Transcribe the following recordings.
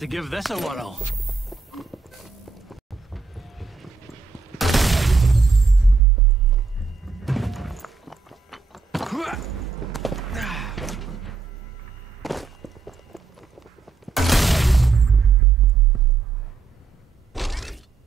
to give this a whirl.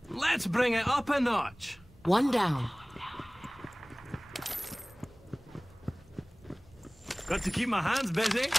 Let's bring it up a notch. One down. Got to keep my hands busy.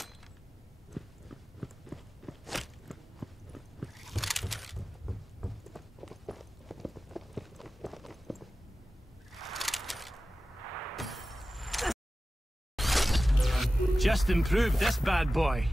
Just improved this bad boy.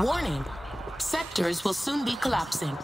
Warning. Sectors will soon be collapsing.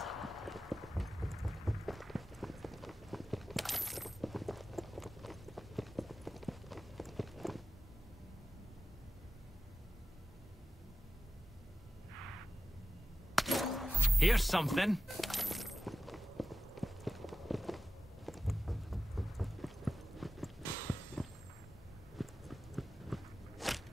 Here's something.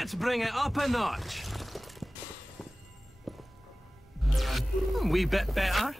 Let's bring it up a notch. Hmm, a wee bit better.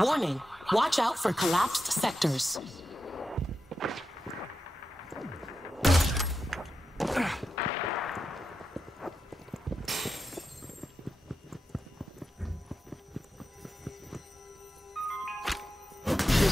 Warning. Watch out for collapsed sectors.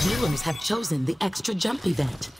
Viewers have chosen the extra jump event.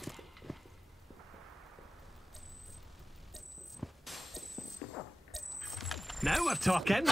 Now we're talking.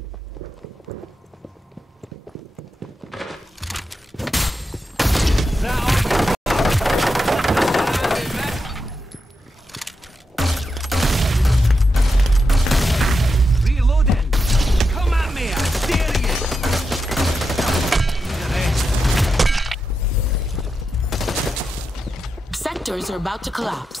Are about to collapse.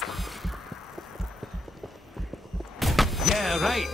Yeah, right.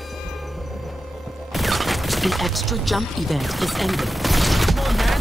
The extra jump event is ending.